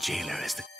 Jailer is the.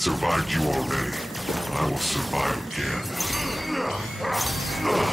Survived you already. I will survive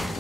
again.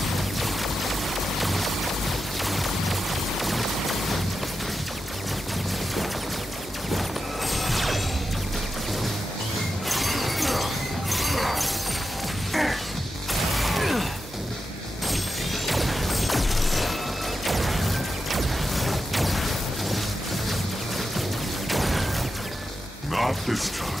This time.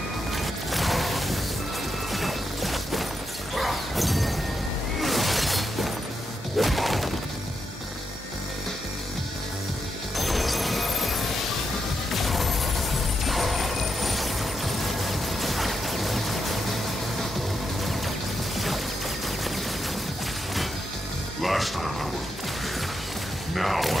Last time I was. Now I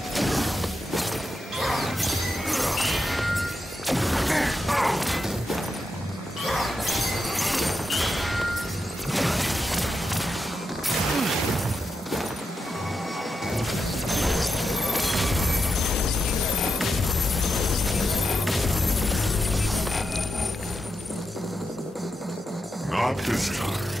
Not this time.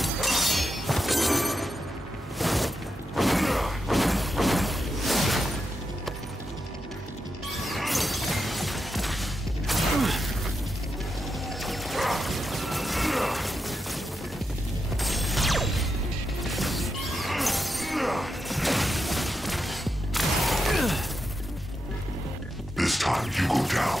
You go down.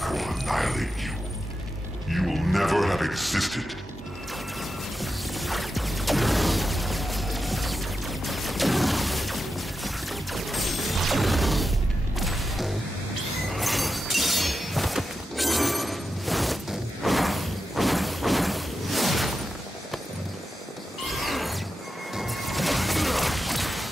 I will annihilate you. You will never have existed.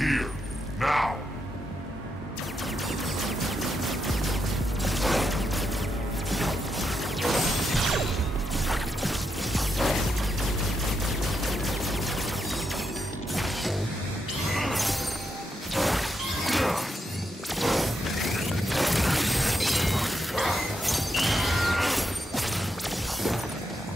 Here, now.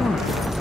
Ooh.